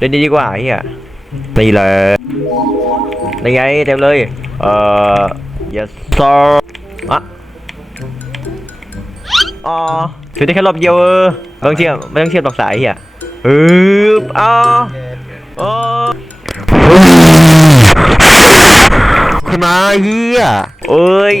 เล่นนี้ดีกว่าเฮียนี่เลยนี่ไงเต็มเลยเอ่อ yes sir อะอ๋อถือได้แค่รอบเดียวเออไม่ต้องเชื่อมไม่ต้องเชื่อมต่อสายเฮียฮึบอ๋ออ๋อคุณมาเฮียเอ้ย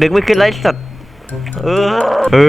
ดึงไม่ขึ้นไรสัตว์เออฮึ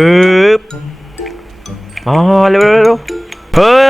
บอ๋อเร็วเร็วเร็วเฮ้ย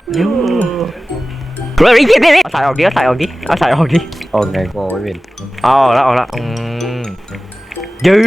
เร็วเร็วอีกทีนี่เอาสายออกดิเอาสายออกดิเอาสายออกดิออกไงก็ไม่เป็นเอาแล้วเอาแล้วอืมยื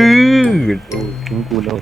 ดกูกูเนาะ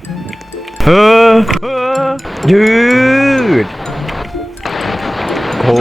เฮ้อเฮ้อยืดโอ้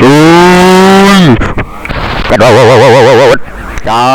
โอ้ยกระโดดจา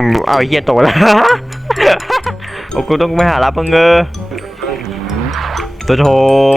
มเอาไอ้เหี้ยตกแล้วโอ้กูต้องไปหารับมึงเงอ ตัวโท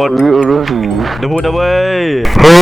ษรู้รู้หูเดี๋ยวพูดนะเว้ยฮึ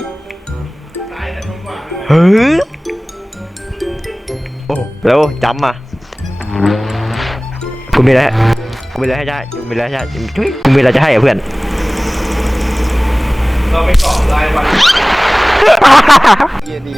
บฮึบโอ้แล้วจำมากูมีอะไรให้กูมีอะไรให้ได้กูมีอะไรให้ได้ช่วยกูมีอะไรจะให้อะเพื่อนเราไปเกาะลายวันเยี่ยดี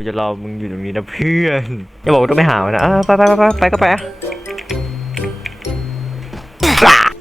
กูจะรอมึงอยู่ตรงนี้นะเพื่อนอย่าบอกว่าต้องไปหามันนะเออไปไปไปไปไปก็ไปอะ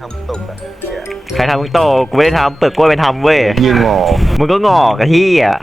ทำตกอะเหี้ยใครทำมึงโตกูไม่ได้ทำเปิดกล้วยไปทำเว้ยยิงงอมึงก็งอกอะที่อะ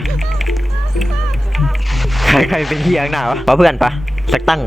ใครใครเป็นเฮียข้างหน้าวะปะเพื่อนปะสักตั้ง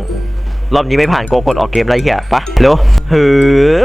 รอบนี้ไม่ผ่านโกกดออกเกมไรเฮียปะเร็วฮึ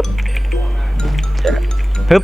บฮึบ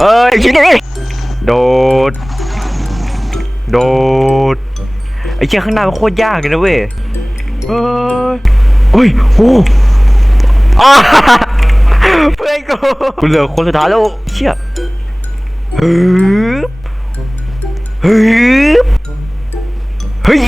เอ้ยชิคกี้โดด โดดไอ้เชี่ยข้างหน้ามันโคตรยากเลยนะเว้ยเอ้ยโอ้ยโอ้อ้าเพื่อนกูกูเหลือคนสุดท้ายแล้วเชี่ยฮึบฮึบเฮ้ย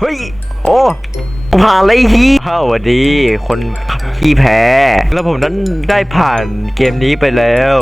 เฮ้ยโอ้กูผ่านเลยฮีฮ่าสวัสดีคนขี้แพ้ แล้วผมนั้นได้ผ่านเกมนี้ไปแล้ว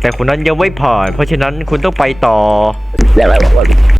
แต่คุณนั้นยังไม่ผ่าน เพราะฉะนั้นคุณต้องไปต่อ